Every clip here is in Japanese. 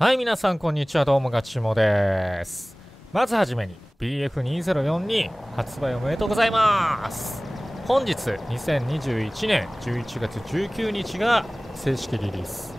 はい皆さんこんにちは。どうもガチモです。まずはじめに BF2042 発売おめでとうございます。本日2021年11月19日が正式リリース。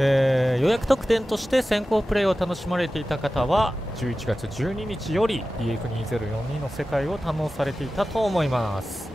えー予約特典として先行プレイを楽しまれていた方は11月12日より BF2042 の世界を堪能されていたと思います。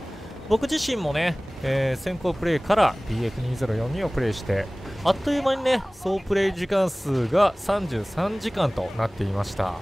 僕自身もね、えー先行プレイから BF2042 をプレイしてあっという間にね総プレイ時間数が33時間となっていました。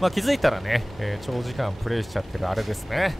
まあ気づいたらね、えー長時間プレイしちゃってるあれですね。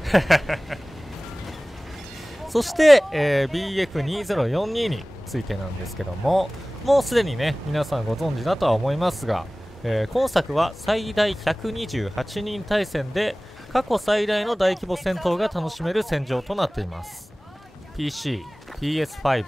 そして、えー BF2042 についてなんですけどももうすでにね皆さんご存知だとは思いますが、えー今作は最大128人対戦で過去最大の大規模戦闘が楽しめる戦場となっています。PC、PS5、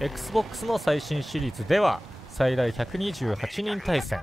Xbox の最新シリーズでは最大128人対戦。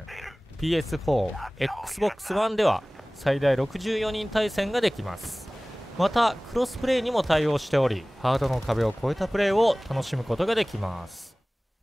PS4、Xbox One では最大64人対戦ができます。またクロスプレイにも対応しておりハードの壁を越えたプレイを楽しむことができます。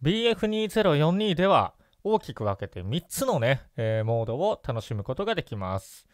BF2042 では大きく分けて3つのね、えーモードを楽しむことができます。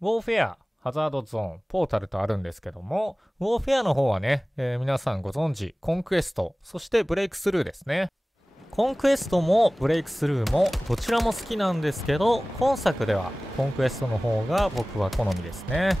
ウォーフェア、ハザードゾーン、ポータルとあるんですけども、ウォーフェアの方はね、えー皆さんご存知、コンクエスト、そしてブレイクスルーですね。コンクエストもブレイクスルーもどちらも好きなんですけど、今作ではコンクエストの方が僕は好みですね。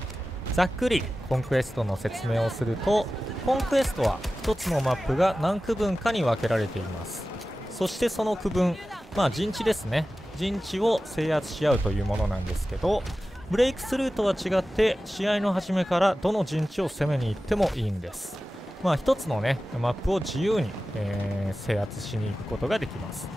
ざっくりコンクエストの説明をすると、コンクエストは1つのマップが何区分かに分けられています。そしてその区分、まあ陣地ですね。陣地を制圧し合うというものなんですけど、ブレイクスルーとは違って試合の初めからどの陣地を攻めに行ってもいいんです。まあ一つのねマップを自由に、えー制圧しに行くことができます。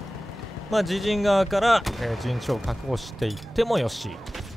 まあ自陣側から、えー陣地を確保していってもよし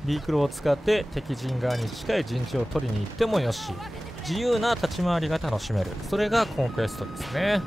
ビークルを使って敵陣側に近い陣地を取りに行ってもよし自由な立ち回りが楽しめる。それがコンクエストですね。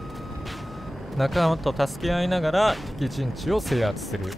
仲間と助け合いながら敵陣地を制圧する。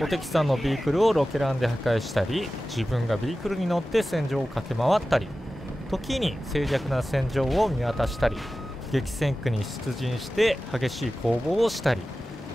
お敵さんのビークルをロケランで破壊したり自分がビークルに乗って戦場を駆け回ったり時に静寂な戦場を見渡したり激戦区に出陣して激しい攻防をしたり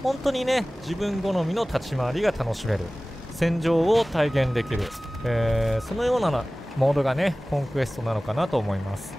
本当にね自分好みの立ち回りが楽しめる。戦場を体現できる、えーそのようなモードがねコンクエストなのかなと思います。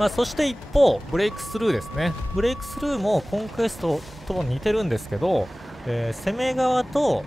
まあ、そして一方、ブレイクスルーですね。ブレイクスルーもコンクエストと似てるんですけど、えー攻め側と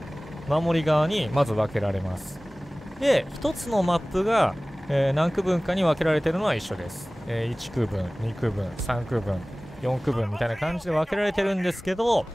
守り側にまず分けられます。で、1つのマップが、えー何区分かに分けられてるのは一緒です。えー1区分、2区分、3区分、4区分みたいな感じで分けられてるんですけど、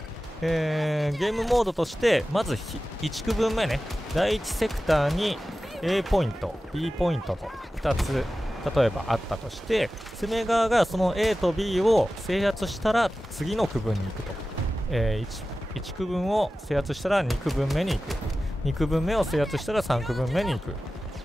えーゲームモードとしてまず1区分目ね第1セクターに A ポイント B ポイントと2つ例えばあったとして攻め側がその A と B を制圧したら次の区分に行くと、え 1, 1区分を制圧したら2区分目に行く。2区分目を制圧したら3区分目に行く。っ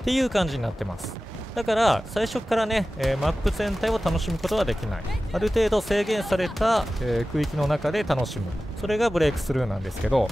ていう感じになってます。だから最初からね、えーマップ全体を楽しむことはできない。ある程度制限された、えー区域の中で楽しむ。それがブレイクスルーなんですけど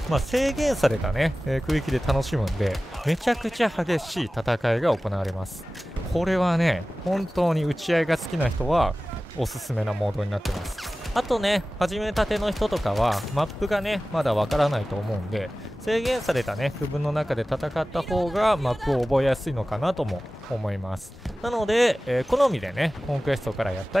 まあ、制限されたね、えー区域で楽しむんでめちゃくちゃ激しい戦いが行われます。これはね本当に打ち合いが好きな人はおすすめなモードになってます。あとね始めたての人とかはマップがねまだわからないと思うんで制限されたね区分の中で戦った方がマップを覚えやすいのかなとも思います。なので、えー好みでねコンクエストからやった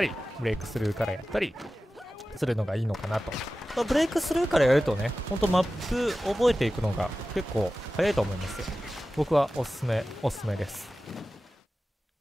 りブレイクスルーからやったりするのがいいのかなと、まあブレイクスルーからやるとねほんとマップ覚えていくのが結構早いと思いますよ。僕はおすすめおすすめです。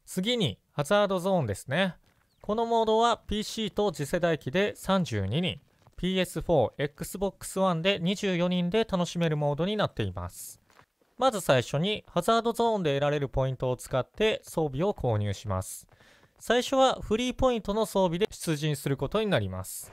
次にハザードゾーンですね。このモードは PC と次世代機で32人 PS4、Xbox One で24人で楽しめるモードになっています。まず最初にハザードゾーンで得られるポイントを使って装備を購入します。最初はフリーポイントの装備で出陣することになります。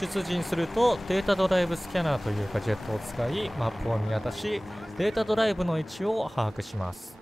出陣するとデータドライブスキャナーというガジェットを使いマップを見渡しデータドライブの位置を把握します。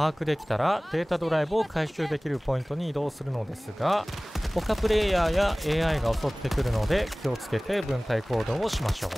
把握できたらデータドライブを回収できるポイントに移動するのですが他プレイヤーや AI が襲ってくるので気をつけて分隊行動をしましょ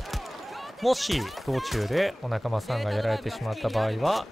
う。もし道中でお仲間さんがやられてしまった場合は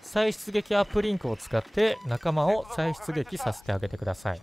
再出撃アップリンクを使って仲間を再出撃させてあげてください。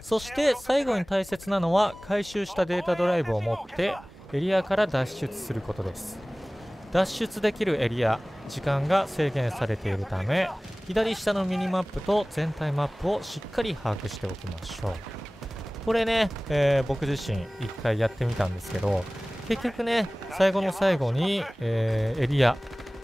そして最後に大切なのは回収したデータドライブを持ってエリアから脱出することです。脱出できるエリア時間が制限されているため左下のミニマップと全体マップをしっかり把握しておきましょう。これね、えー、僕自身1回やってみたんですけど結局ね最後の最後に、えー、エリア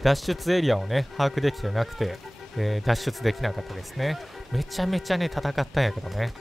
脱出エリアをね把握できてなくて、えー、脱出できなかったですね。めちゃめちゃね戦ったんやけどね。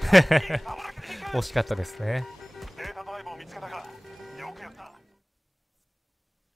惜しかったですね。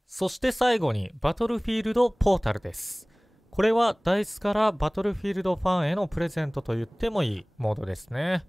そして最後にバトルフィールドポータルです。これはダイスからバトルフィールドファンへのプレゼントと言ってもいいモードですね。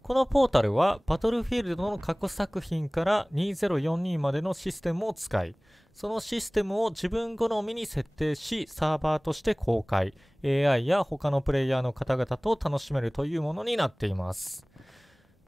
このポータルはバトルフィールドの過去作品から2042までのシステムを使いそのシステムを自分好みに設定しサーバーとして公開。AI や他のプレイヤーの方々と楽しめるというものになっています。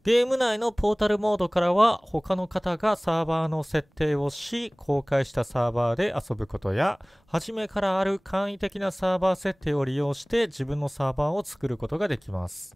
ゲーム内のポータルモードからは他の方がサーバーの設定をし公開したサーバーで遊ぶことや初めからある簡易的なサーバー設定を利用して自分のサーバーを作ることができます。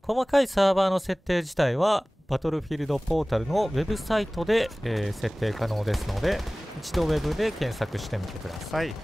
細かいサーバーの設定自体はバトルフィールドポータルのウェブサイトで、えー、設定可能ですので一度ウェブで検索してみてください。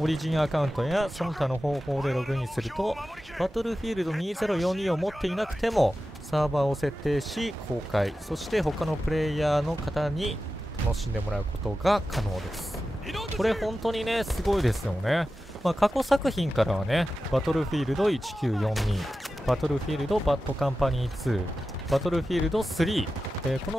オリジンアカウントやその他の方法でログインするとバトルフィールド2042を持っていなくてもサーバーを設定し公開。そして他のプレイヤーの方に楽しんでもらうことが可能です。これ本当にねすごいですよね、まあ、過去作品からはねバトルフィールド1942バトルフィールドバッドカンパニー2バトルフィールド3、えー、この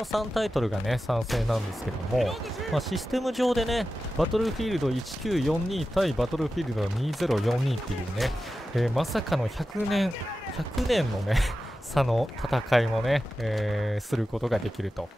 3タイトルがね賛成なんですけども、まあ、システム上でねバトルフィールド1942対バトルフィールド2042っていうね、えー、まさかの100年100年のね差の戦いもね、えー、することができると。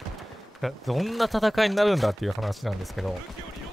どんな戦いになるんだっていう話なんですけど、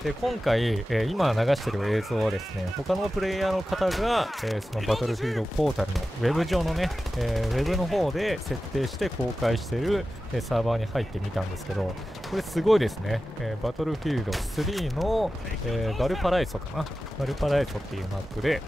で今回、えー、今流してる映像はですね他のプレイヤーの方が、えー、そのバトルフィールドポータルのウェブ上のね、えー、ウェブの方で設定して公開している、えサーバーに入ってみたんですけどこれすごいですね、えバトルフィールド3の、えバルパライソかな。バルパライソっていうマップで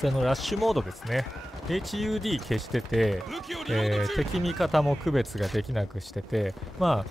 それのラッシュモードですね。HUD 消してて、えー、敵味方も区別ができなくしてて、まあ、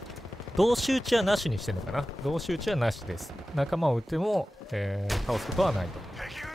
同士打ちはなしにしてるのかな？同士打ちはなしです。仲間を撃っても、えー、倒すことはない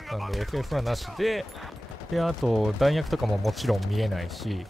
と。なんで FF はなしで、で、あと弾薬とかももちろん見えないし、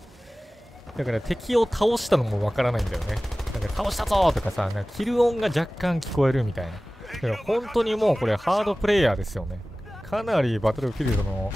だから敵を倒したのもわからないんだよね。なんか倒したぞとかさ、なんかキル音が若干聞こえるみたいな。だから本当にもうこれハードプレイヤーですよね。かなりバトルフィールドの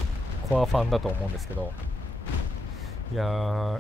コアファンだと思うんですけど。いやー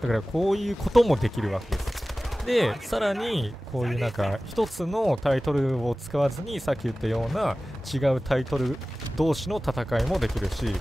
だからこういうこともできるわけです。でさらにこういうなんか一つのタイトルを使わずにさっき言ったような違うタイトル同士の戦いもできるし。い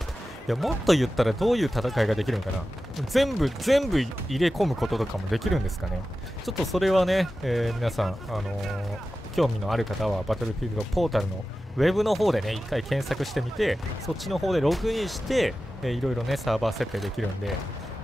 やもっと言ったらどういう戦いができるのかな。全部全部入れ込むこととかもできるんですかね。ちょっとそれはね、えー、皆さん、あのー、興味のある方はバトルフィールドポータルのウェブの方でね、一回検索してみて、そっちの方でログインして、えー、いろいろね、サーバー設定できるんで、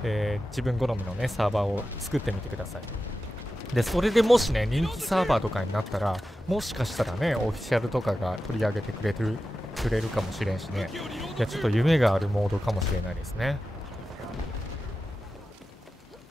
えー、自分好みのね、サーバーを作ってみてください。で、それでもしね、人気サーバーとかになったら、もしかしたらね、オフィシャルとかが取り上げてくれるくれるかもしれんしね。いや、ちょっと夢があるモードかもしれないですね。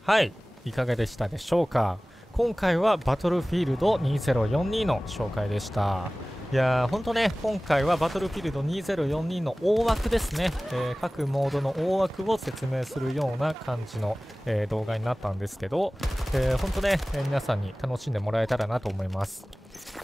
はい、いかがでしたでしょうか？今回はバトルフィールド2042の紹介でした。いやー、ほんとね、今回はバトルフィールド2042の大枠ですね、えー、各モードの大枠を説明するような感じの、えー、動画になったんですけど、えー、ほんとね、え皆さんに楽しんでもらえたらなと思います。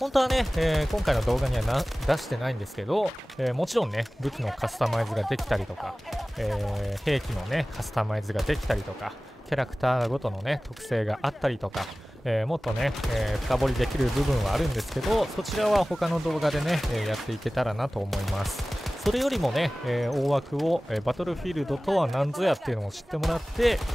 本当はね、え今回の動画にはな出してないんですけど、えもちろんね、武器のカスタマイズができたりとか、え兵器のね、カスタマイズができたりとか、キャラクターごとのね、特性があったりとか、えー、もっとね、えー、深掘りできる部分はあるんですけど、そちらは他の動画でね、えやっていけたらなと思います。それよりもね、え大枠を、えバトルフィールドとは何ぞやっていうのを知ってもらって、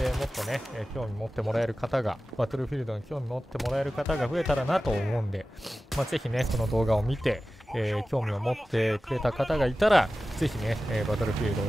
えもっとね、え興味持ってもらえる方が、バトルフィールドに興味持ってもらえる方が増えたらなと思うんで、まあ、ぜひね、この動画を見て、えー、興味を持ってくれた方がいたら、ぜひね、えバトルフィールド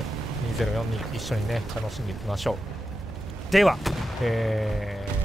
204に一緒にね、楽しんでいきましょう。では、えー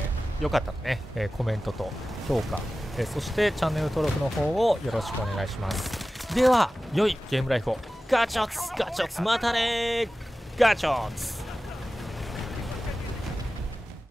よかったらね、えコメントと評価、えそしてチャンネル登録の方をよろしくお願いします。では良いゲームライフを。ガチョツガチョツまたねガチョツ。